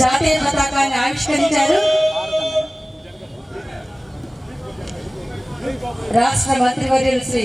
జాతీయ పతాకాన్ని ఆవిష్కరించారు. రాష్ట్ర మంత్రివర్యులు శ్రీ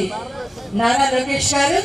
నారా లోకేష్ గారు.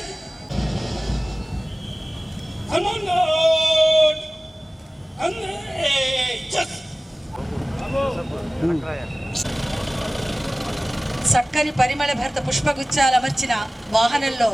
చక్కని పరిమళ భర్త పుష్పగుచ్చాలు అమర్చిన వాహనంలో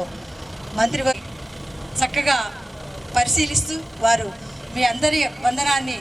మంత్రి చక్కగా పరిశీలిస్తూ వారు మీ అందరి వందనాన్ని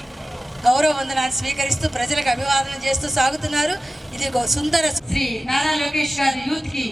గౌరవ వందనాన్ని స్వీకరిస్తూ ప్రజలకు అభివాదనం చేస్తూ సాగుతున్నారు. ఇది సుందర శ్రీ నారా లోకేష్ గారి యూత్కి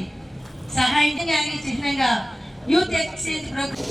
సహాయంగా చిహ్నంగా youth exchange program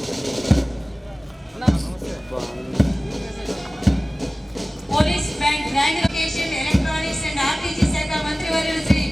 police bank bank location electronics and RTG శాఖ మంత్రివర్యులు శ్రీ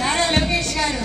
నారా లోకేష్ గారు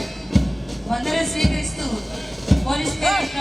వందనం స్వీకరిస్తూ పోలీస్ బ్యాంక్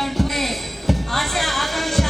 ఆశ ఆకాంక్ష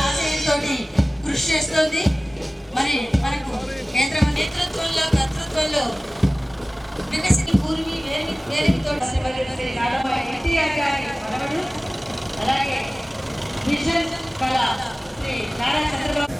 కృషి చేస్తోంది. మరి మనకు కేంద్ర నేతృత్వంలో కర్తృత్వంలో వికసిత పూర్వీ వేరే వేరేతో ఎన్టీఆర్ గారి మనవడు అలాగే విజన్ కళ శ్రీ నారా చంద్రబాబు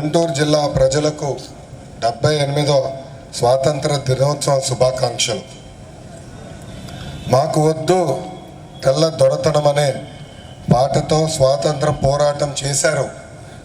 గుంటూరు జిల్లా ప్రజలకు డెబ్బై ఎనిమిదో స్వాతంత్ర దినోత్సవ శుభాకాంక్షలు. మాకు వద్దు తెల్ల దొరతనం అనే పాటతో స్వాతంత్ర పోరాటం చేశారు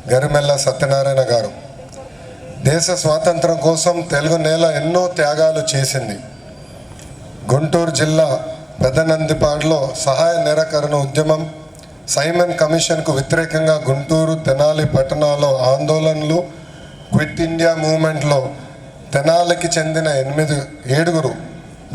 గరిమెల్ల సత్యనారాయణ గారు. దేశ స్వాతంత్రం కోసం తెలుగు నేల ఎన్నో త్యాగాలు చేసింది. గుంటూరు జిల్లా పెదనందిపాడులో సహాయ నిరాకరణ ఉద్యమం సైమన్ కమిషన్కు వ్యతిరేకంగా గుంటూరు తెనాలి పట్టణాల్లో ఆందోళనలు క్విట్ ఇండియా మూమెంట్లో తెనాలికి చెందిన ఎనిమిది ఏడుగురు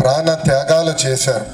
ప్రాణ త్యాగాలు చేశారు.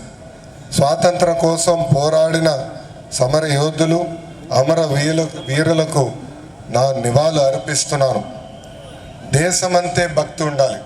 స్వాతంత్ర కోసం పోరాడిన సమర యోధులు అమర వీరు వీరులకు నా నివాళులు అర్పిస్తున్నాను. దేశమంతే భక్తి ఉండాలి.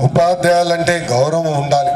ఉపాధ్యాయులంటే గౌరవం ఉండాలి.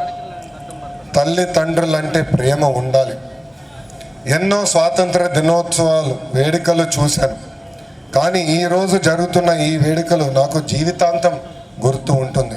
తల్లిదండ్రులంటే ప్రేమ ఉండాలి. ఎన్నో స్వాతంత్ర దినోత్సవాలు వేడుకలు చూశాను. కానీ ఈరోజు జరుగుతున్న ఈ వేడుకలు నాకు జీవితాంతం గుర్తు ఉంటుంది.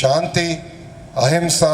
శాంతి అహింస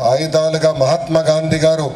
ఆయుధాలుగా మహాత్మా గాంధీ గారు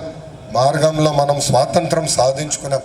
మార్గంలో మనం స్వాతంత్రం సాధించుకున్నాం.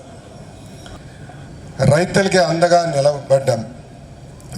రైతులకి అందగా నిలబడ్డాం.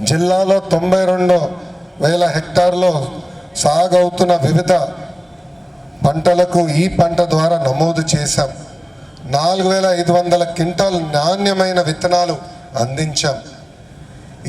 జిల్లాలో తొంభై రెండు వేల హెక్టార్లో సాగవుతున్న వివిధ పంటలకు ఈ పంట ద్వారా నమోదు చేశాం. నాలుగు వేల ఐదు వందల క్వింటాల్ నాణ్యమైన విత్తనాలు అందించాం.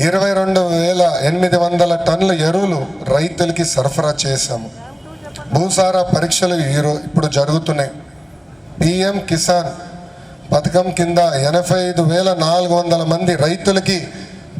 ఇరవై రెండు వేల ఎనిమిది వందల టన్నుల ఎరువులు రైతులకి సరఫరా చేశాము భూసార పరీక్షలు ఈరో ఇప్పుడు జరుగుతున్నాయి. పిఎం కిసాన్ పథకం కింద ఎనభై ఐదు వేల నాలుగు వందల మంది రైతులకి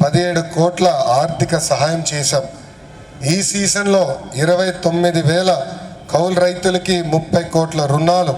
పదిహేడు కోట్ల ఆర్థిక సహాయం చేశాం. ఈ సీజన్లో ఇరవై తొమ్మిది వేల కౌలు రైతులకి ముప్పై కోట్ల రుణాలు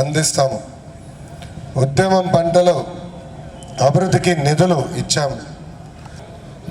అందిస్తాము. ఉద్యమం పంటలో అభివృద్ధికి నిధులు ఇచ్చాము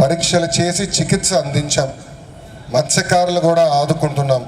పరీక్షలు చేసి చికిత్స అందించాం. మత్స్యకారులు కూడా ఆదుకుంటున్నాం.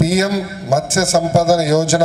పిఎం మత్స్య సంపదన యోజన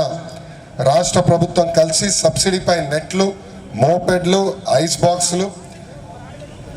రాష్ట్ర ప్రభుత్వం కలిసి సబ్సిడీపై నెట్లు మోపెడ్లు ఐస్ బాక్సులు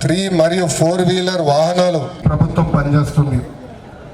త్రీ మరియు ఫోర్ వీలర్ వాహనాలు ప్రభుత్వం పనిచేస్తుంది.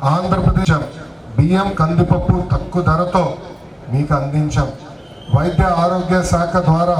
ఆంధ్రప్రదేశ్ బియ్యం కందిపప్పు తక్కువ ధరతో మీకు అందించాం. వైద్య ఆరోగ్య శాఖ ద్వారా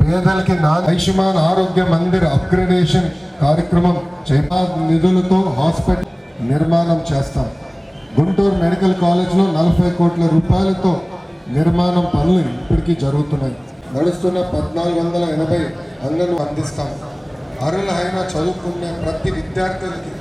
పేదలకి నా ఆయుష్మాన్ ఆరోగ్య మందిర్ అప్గ్రేడేషన్ కార్యక్రమం చేపా నిధులతో హాస్పిటల్ నిర్మాణం చేస్తాం. గుంటూరు మెడికల్ కాలేజ్లో నలభై కోట్ల రూపాయలతో నిర్మాణం పనులు ఇప్పటికీ జరుగుతున్నాయి. నడుస్తున్న పద్నాలుగు వందల ఎనభై అంగను అందిస్తాం. అర్హులైన చదువుకునే ప్రతి విద్యార్థులకి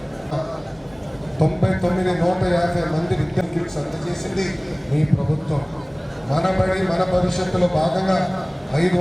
తొంభై తొమ్మిది నూట యాభై మంది విద్యార్థులకు అందజేసింది మీ ప్రభుత్వం. మన బడి మన భవిష్యత్తులో భాగంగా ఐదు